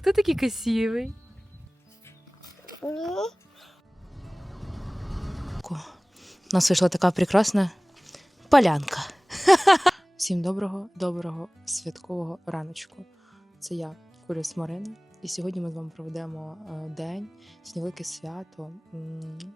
Хто такий красивий? У нас вийшла така прекрасна полянка. Всім доброго, доброго святкового раночку. Це я, Куріс Марина. І сьогодні ми з вами проведемо е, день, сьогодні велике свято,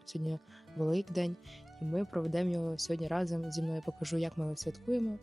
сьогодні Великдень, і ми проведемо його сьогодні разом зі мною. Я покажу, як ми його святкуємо.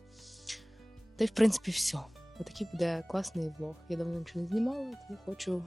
Та й в принципі все. Отакий буде класний влог. Я давно нічого не знімала, тому хочу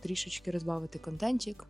трішечки розбавити контентик.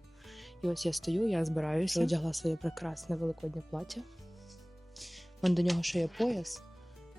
І ось я стою, я збираюся. Одягла своє прекрасне великоднє плаття. Мене до нього ще є пояс.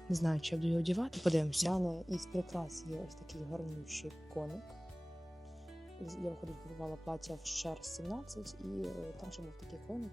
Не знаю, чи я буду його одягати. Подивимося. У мене із прикрас є ось такий гарнющий коник. Я виходить, купувала плаття в Шер 17, і е, там ще був такий коник.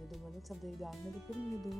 Я думаю, ну це буде ідеально до періоду.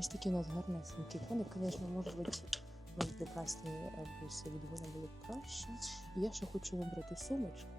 Ось такий у нас гарнесенький коник. Звісно, може бути прекрасні е, буси від вони були б краще. Я ще хочу вибрати сумочку.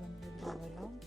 Мене є два варіанти.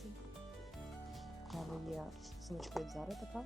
Мене є сумочка від Zara така,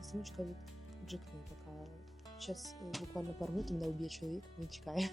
і сумочка від Джекни така. Зараз буквально пару минут мене вб'є чоловік, він чекає.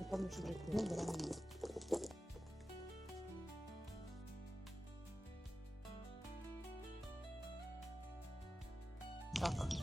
Напевно, що Джекни, беремо її.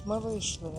Ми вийшли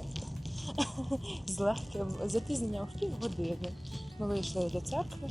з легким запізненням в півгодини. Ми вийшли до церкви.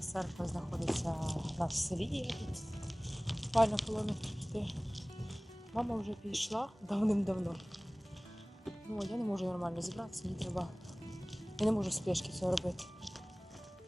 Церква знаходиться на селі. Буквально кілометр піти. Мама вже пішла давним-давно. Ну, я не можу нормально зібратися, мені треба. Я не можу в спешки цього робити.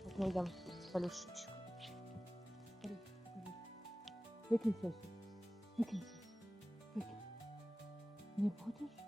От ми йдемо в палюшечку. Викинь сосу. Викинь. Викинь. Не будеш?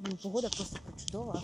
Погода просто чудова.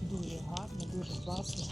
Дуже гарно, дуже класно.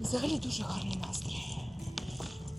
І Взагалі дуже гарний настрій.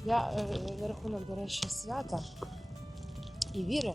Я е, на рахунок, до речі, свята і віри.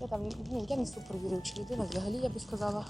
Я там, ну, я не супер віруюча людина, взагалі я би сказала.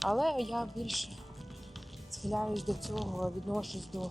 Але я більше схиляюсь до цього, відношусь до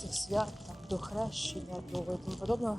цих свят, до хрещення, до і тому подобного.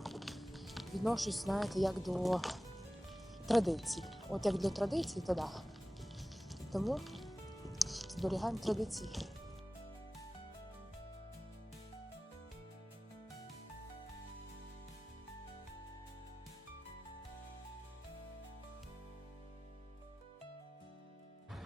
Відношусь, знаєте, як до традицій. От як до традицій, то да. Тому зберігаємо традиції.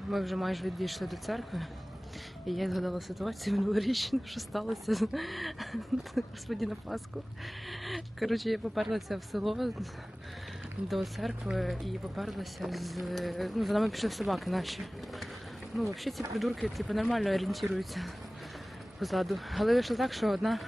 Ми вже майже відійшли до церкви. І я згадала ситуацію минулорічну, що сталося з господі на Пасху. Коротше, я поперлася в село до церкви і поперлася з. Ну, за нами пішли собаки наші. Ну, взагалі ці придурки типу, нормально орієнтуються позаду. Але вийшло так, що одна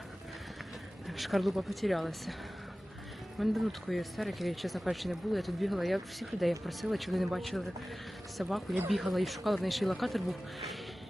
шкарлупа потерялася. У мене давно такої істерики, чесно кажучи, не було. Я тут бігала. Я всіх людей просила, чи вони не бачили собаку. Я бігала і шукала, в неї ще й локатор був.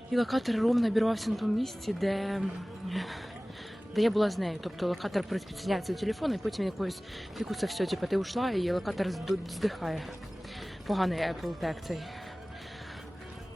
І локатор ровно обірвався на тому місці, де, де я була з нею. Тобто локатор підсоединяється до телефону, і потім якось фікуса все, типу, ти ушла, і локатор здихає. Поганий Apple Tag цей.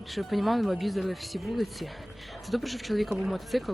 Щоб ви розуміли, ми об'їздили всі вулиці. Це добре, що в чоловіка був мотоцикл.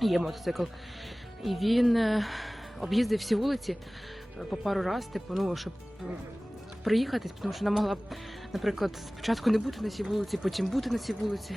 Є мотоцикл. І він е, об'їздив всі вулиці е, по пару раз, типу, ну, щоб приїхати, тому що вона могла б, наприклад, спочатку не бути на цій вулиці, потім бути на цій вулиці.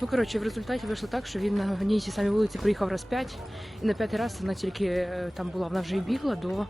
Ну, коротше, в результаті вийшло так, що він на одній і тій самій вулиці приїхав раз п'ять, і на п'ятий раз вона тільки е, там була, вона вже і бігла до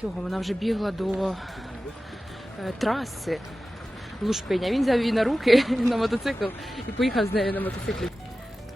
цього, вона вже бігла до е, траси Лушпиня. Він взяв її на руки на мотоцикл і поїхав з нею на мотоциклі.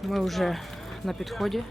Ми вже на підході.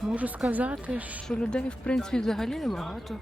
Можу сказати, що людей в принципі взагалі небагато.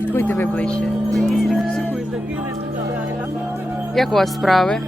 Підходьте ви ближче. Як у вас справи?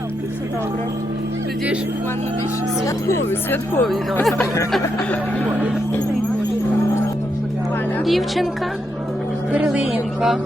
Святкові, святкові настрій. Дівчинка. Перлинка.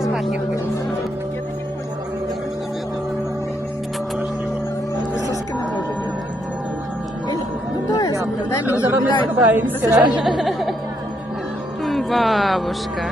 Смарківка. Сосиски да, я заправляю, ми заправляємося. М, Бабушка.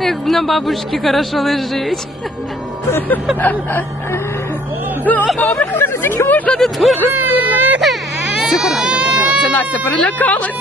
Як на бабушці хорошо лежить. тільки можна не дуже сильно. Все хорошо. Це Настя перелякалася.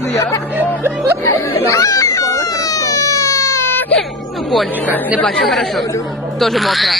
Ну як? Ну, Полька. Не плачь, все хорошо. Тоже мокро.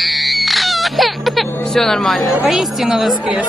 Все нормально. Воістину воскрес.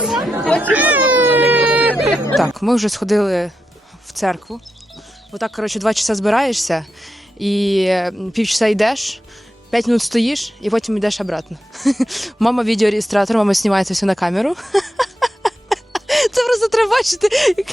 Так, ми вже сходили в церкву. Отак, коротше, два часа збираєшся і півчаса йдеш, п'ять минут стоїш і потім йдеш обратно. Мама відеореєстратор, мама знімає це все на камеру. Це просто треба бачити.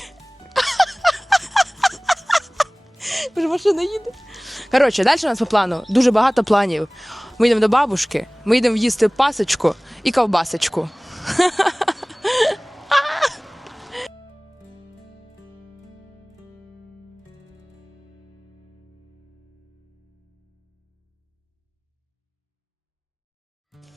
Вже машина їде. Коротше, далі у нас по плану дуже багато планів. Ми йдемо до бабушки, ми йдемо їсти пасочку і ковбасочку.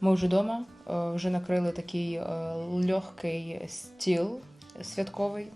Ми вже вдома, е, вже накрили такий е, легкий стіл святковий.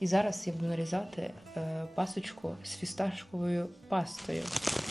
І зараз я буду нарізати е, пасочку з фісташковою пастою.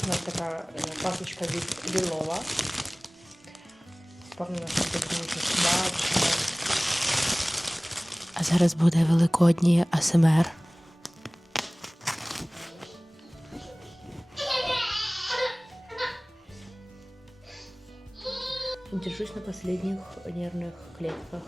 У нас така е, пасочка від Лілова. Впевнена, що це дуже смачно. А зараз буде великодній АСМР. Держусь на последних нервных клетках.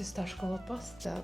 Фісташкова паста.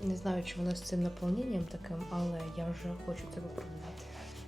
Не знаю, чи вона з цим наповненням таким, але я вже хочу це попробувати.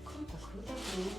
Круто, круто, круто.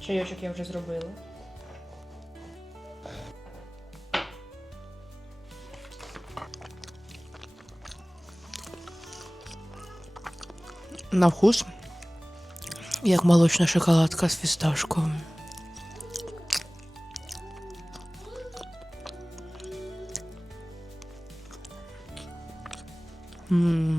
Чайочок я вже зробила. На вкус як молочна шоколадка з фісташком.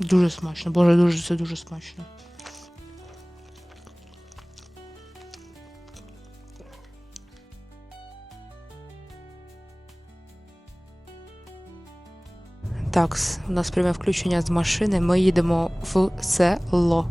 Дуже смачно. Боже, дуже це дуже смачно. Так, у нас пряме включення з машини. Ми їдемо в село.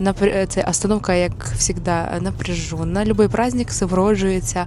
Напр- Це остановка, як завжди, напряжена. Любой праздник супроводжується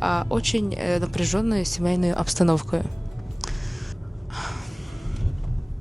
а, очень е, напряженою сімейною обстановкою.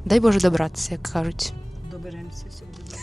Дай Боже добратися, як кажуть. Доберемося сьогодні.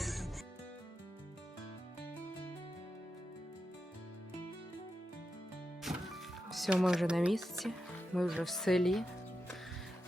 Все, ми вже на місці, ми вже в селі.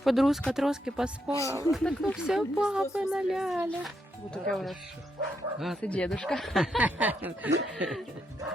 Подружка трошки поспала. Так ну все, папина ляля. Вот така у нас це дедушка.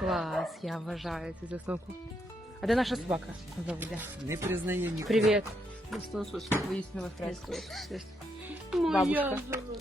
Клас, я вважаю цю засновку. А де наша собака? Не признає нікого. Привіт. Христос воістину воскрес. Бабушка.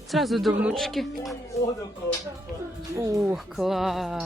Сразу до внучки. Ух, клас.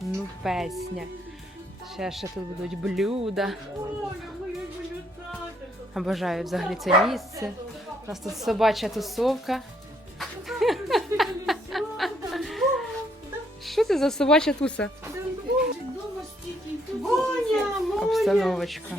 Ну, песня. Ще ще тут будуть блюда. Обожаю взагалі це місце. У нас тут собача тусовка. Що це за собача туса? Обстановочка.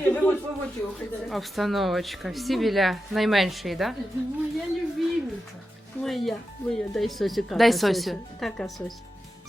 Обстановочка. Всі біля найменшої, так? Да? Моя любимиця. Моя, моя, дай Сосю кака. Дай Сосю. Кака Сося.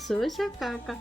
Сося кака.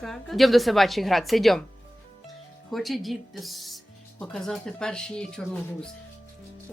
Кака. Йдемо до собачих гратися, йдемо. Хоче дід показати перші чорногузи.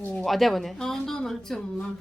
О, а де вони? А воно на цьому на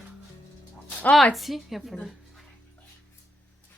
А, ці, я поняла.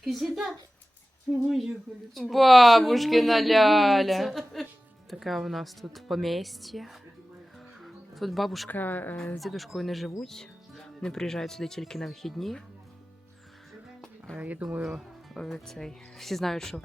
кизіда. Бабушкина ляля. Таке у нас тут поместье. Тут бабушка е, з дідушкою не живуть, вони приїжджають сюди тільки на вихідні. Е, Я думаю, е, цей, всі знають, що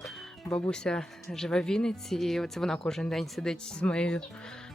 бабуся живе в Вінниці, і оце вона кожен день сидить з моєю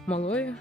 малою.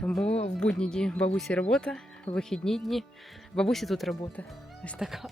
Тому в будні дні бабусі робота, в вихідні дні бабусі тут робота. Ось така.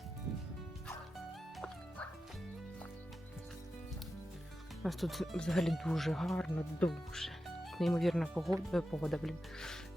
У нас тут взагалі дуже гарно, дуже. Тут неймовірна погода, погода, блін.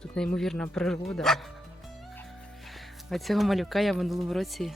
Тут неймовірна природа. А цього малюка я в минулому році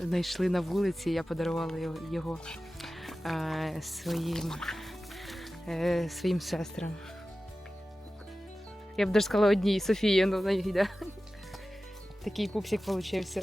знайшли на вулиці, я подарувала його, е, своїм, е, своїм сестрам. Я б даже сказала одній Софії, ну на них йде. Такий пупсик получився.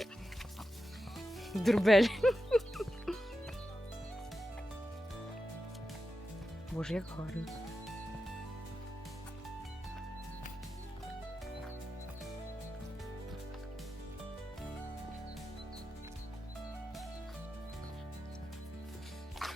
Дурбель. Боже, як гарно.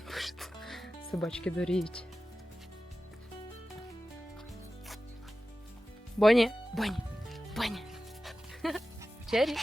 Боже, Собачки доріють. Боні, Боні, Боні. Черрі.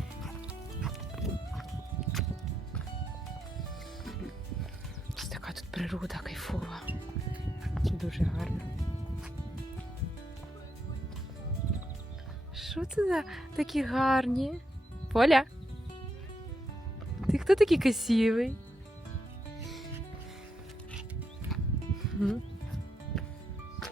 за такі гарні? Поля? Ти хто такий красивий?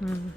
嗯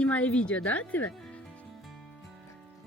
знімає відео, да, тебе?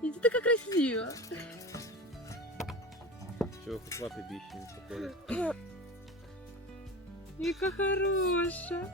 І ти така красива. Чого хоч лапи більше не походить. Яка хороша.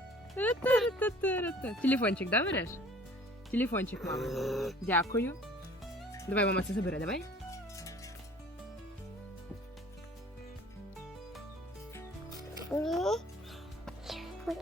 Телефончик, да, береш? Телефончик, мама. Дякую. Давай, мама, це забере, давай. Ти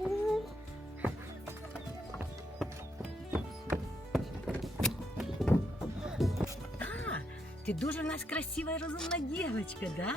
дуже в нас красива і розумна дівчинка, да?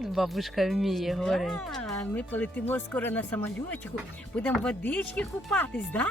Бабушка вміє говорити. Да, ми полетимо скоро на самолітику, будемо водички купатись, да?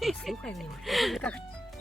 Так, слухай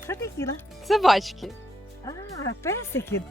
що ти хотіла? Собачки. А, песики.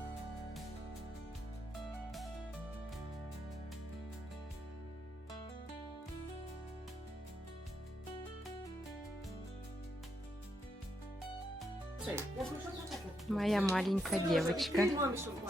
Моя маленькая девочка.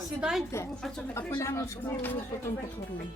Сідайте, а поляночку потім похоруємо.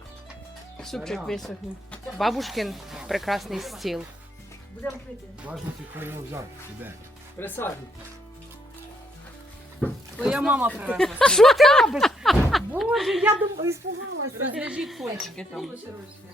Супчик висохне. Бабушкин прекрасний стіл. Важно ти його взяти. Іде. Твоя мама привезла. Боже, я думаю, іспугалася. Розв'яжіть пончики там.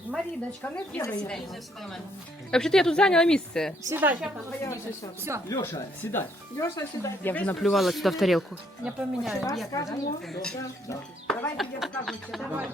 Маріночка, не бігай. Взагалі, я тут зайняла місце. Сідайте. Льоша, сідай. Льоша, сідай. Я вже наплювала сюди в тарілку. Я поміняю. Давай я скажу, давай.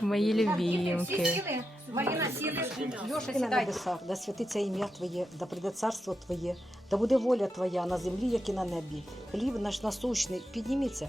Мої любімки. Маріна, сіли. Льоша, сідай. небесах, да святиться ім'я Твоє, да прийде царство Твоє, да буде воля Твоя на землі, як і на небі. Хліб наш насущний, підніміться,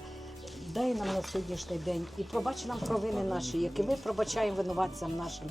дай нам на сьогоднішній день і пробач нам провини наші, які ми пробачаємо винуватцям нашим.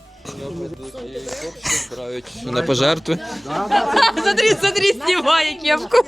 Збирають на пожертви. Смотри, смотри, знімає кепку.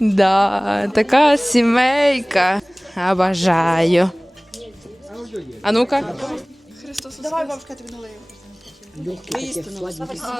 Да, така сімейка. Обожаю. А ну-ка. Христос. Давай, бабушка, тобі такі.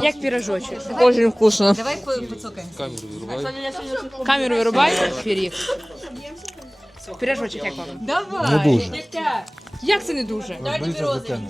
Як пірожочок. Очень вкусно. Давай поцокаємо. Камеру вирубай. Камеру вирубай. Пиріг. Пірожочок як вам? Давай. Не дуже. Як це не дуже? Давай до тебе.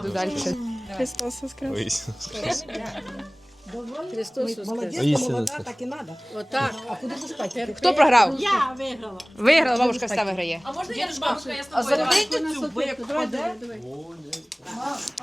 Іду далі. Христос Молодець, А ти Молодець, молода, так і надо. Отак. А куди ти спати? Хто програв? Я виграла. Виграла, бабушка все виграє.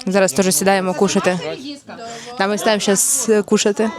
Зараз теж сідаємо кушати. Та ми ставимо зараз кушати.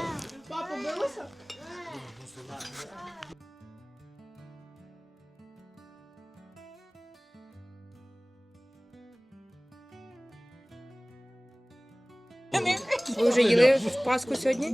Вже їли в Пасху сьогодні?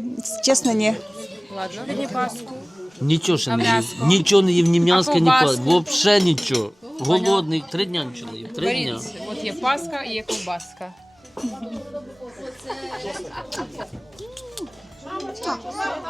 Чесно, ні. Ладно. Сьогодні Пасху. Нічого ще не їв. Нічого не їв, ні м'яска, ні ковбаску? па. Вообще нічого. Голодний, три дня нічого не їв. Три дня. Беріть. От є Пасха і є ковбаска.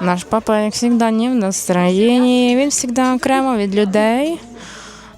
Наш папа, як завжди, не в настроєнні. Він завжди окремо від людей.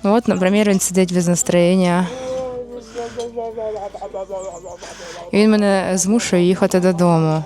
От, наприклад, він сидить без настроєння. І він мене змушує їхати додому.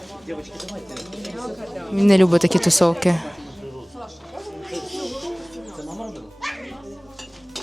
Він не любить такі тусовки.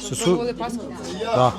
Сусу? Так.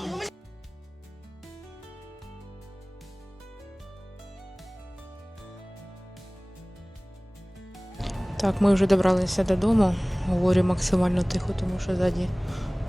Так, ми вже добралися додому. Говорю максимально тихо, тому що ззаді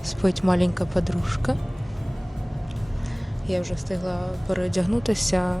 спить маленька подружка. Я вже встигла переодягнутися.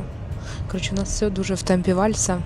Коротше, у нас все дуже в темпі вальса.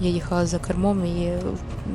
Я їхала за кермом і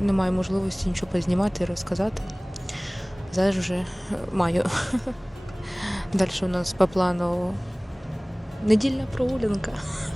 немає можливості нічого познімати і розказати. Зараз вже маю. Далі у нас по плану недільна прогулянка.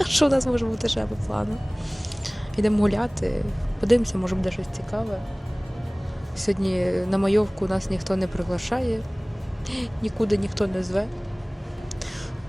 Що у нас може бути ще по плану? Йдемо гуляти, подивимося, може буде щось цікаве. Сьогодні на майовку нас ніхто не приглашає, нікуди ніхто не зве.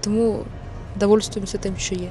Тому довольствуємося тим, що є.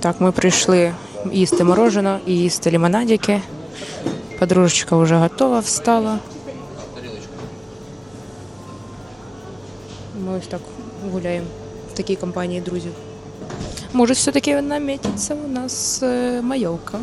Так, ми прийшли їсти мороженое і їсти лимонадики. Подружечка вже готова, встала. Ми ось так гуляємо в такій компанії друзів. Може, все-таки наметиться у нас е, майовка.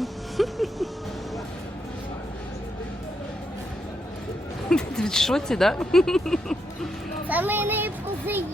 Ти в шоці, да? Саме не позиї.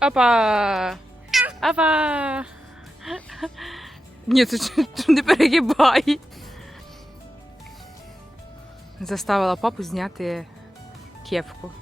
Опа! Опа! Ні, ти ж не перегибай. Заставила папу зняти кепку.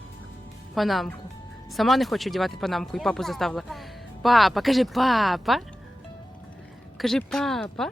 Панамку. Сама не хоче одягати панамку, і папу заставила. Папа, кажи папа. Кажи папа.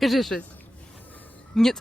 Кажи щось. Ні.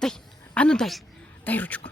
Дай. А ну дай. Дай ручку.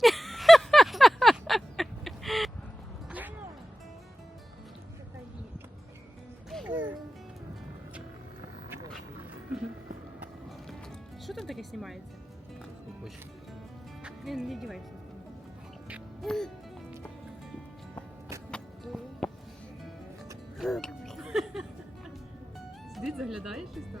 Сидить, заглядає щось там.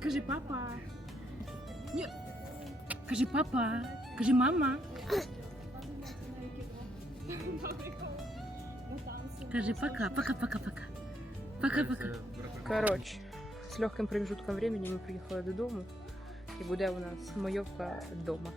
Скажи папа. Ні. Кажи папа. Кажи мама. Кажи пока, пока, пока, пока. Пока, пока. Коротше, з легким промежутком времени ми приїхали додому. І буде у нас майовка вдома.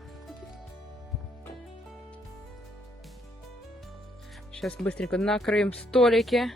Сейчас быстренько накроем столики.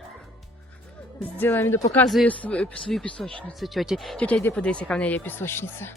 Сделаем, да показую свою, свою пісочницю тьоті. Тьотя, йди подивись, яка в неї є пісочниця.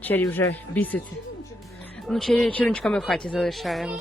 Чері вже біситься. Ну, черунчика ми в хаті залишаємо.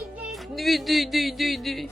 Йди, йди, йди, йди.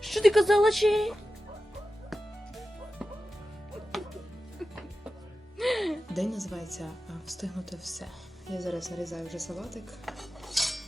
Що ти казала, Чері? День називається Встигнути все. Я зараз нарізаю вже салатик.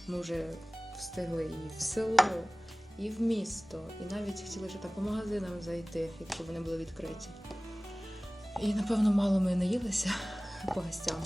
Ми вже встигли і в село, і в місто, і навіть хотіли ще так по магазинам зайти, якщо вони були відкриті. І напевно мало ми наїлися по гостям.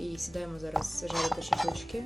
І сідаємо зараз жарити шашлички,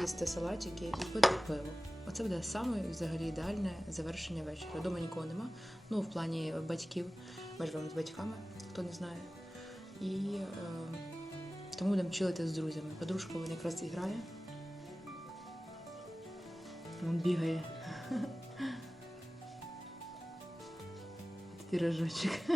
їсти салатики і пити пиво. Оце буде саме взагалі ідеальне завершення вечора. Дома нікого нема. Ну, в плані батьків. Ми живемо з батьками, хто не знає. І е, тому будемо чилити з друзями. Подружка вона якраз і грає. Він бігає.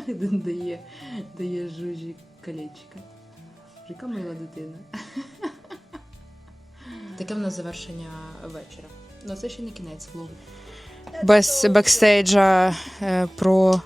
Один дає, дає жужі колечко. Мила дитина. Таке в нас завершення вечора. Ну, це ще не кінець влогу. Без бекстейджа е, про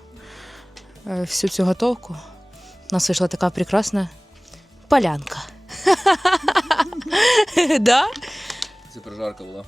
е, всю цю готовку у нас вийшла така прекрасна полянка. да? Це прожарка була.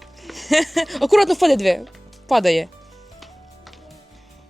Акуратно впаде дві. Падає.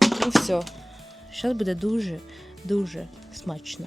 Ну все. Зараз буде дуже, дуже смачно.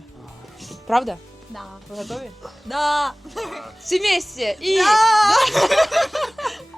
Правда? Да. Ви готові? Да. Всі вместе! І...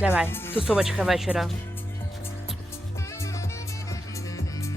Давай, тусовочка вечора.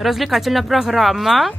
Развлекательная программа.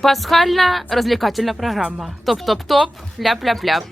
Пасхальна развлекательная программа. Топ-топ-топ, ляп-ляп-ляп.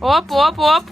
Оп-оп-оп.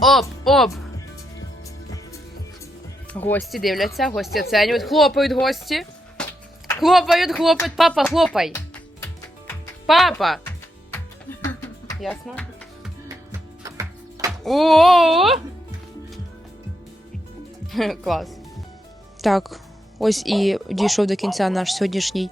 Оп, оп. Гості дивляться, гості оцінюють. Хлопають гості. Хлопають, хлопають. Папа, хлопай. Папа. Ясно? О! Клас. Так, ось і дійшов до кінця наш сьогоднішній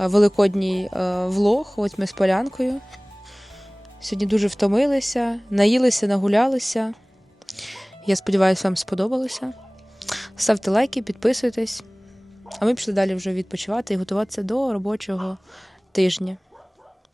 е, великодній е, влог. Ось ми з полянкою. Сьогодні дуже втомилися, наїлися, нагулялися. Я сподіваюся, вам сподобалося. Ставте лайки, підписуйтесь. А ми пішли далі вже відпочивати і готуватися до робочого тижня.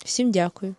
Всім дякую.